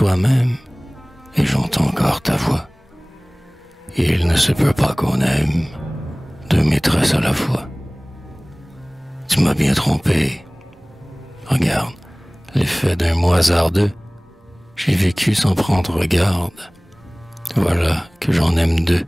toi-même et j'entends encore ta voix. Il ne se peut pas qu'on aime deux maîtresses à la fois. Tu m'as bien trompé. Regarde, l'effet d'un mois hasardeux. J'ai vécu sans prendre garde. Voilà que j'en aime deux.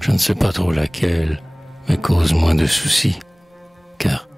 Je ne sais pas trop laquelle me cause moins de soucis. Car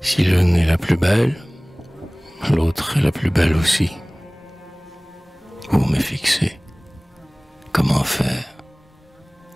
si l'une est la plus belle, l'autre est la plus belle aussi. Où me fixer Comment faire?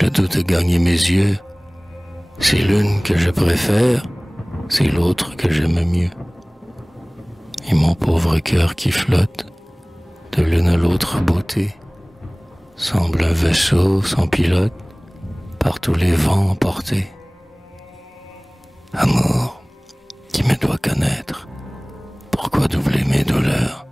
Le doute a gagné mes yeux. C'est l'une que je préfère, c'est l'autre que j'aime mieux. Et mon pauvre cœur qui flotte de l'une à l'autre beauté semble un vaisseau sans pilote par tous les vents emporté. Amour,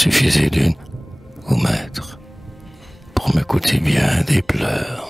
suffisait d'une, ou maître, pour me coûter bien des pleurs.